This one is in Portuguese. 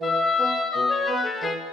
Música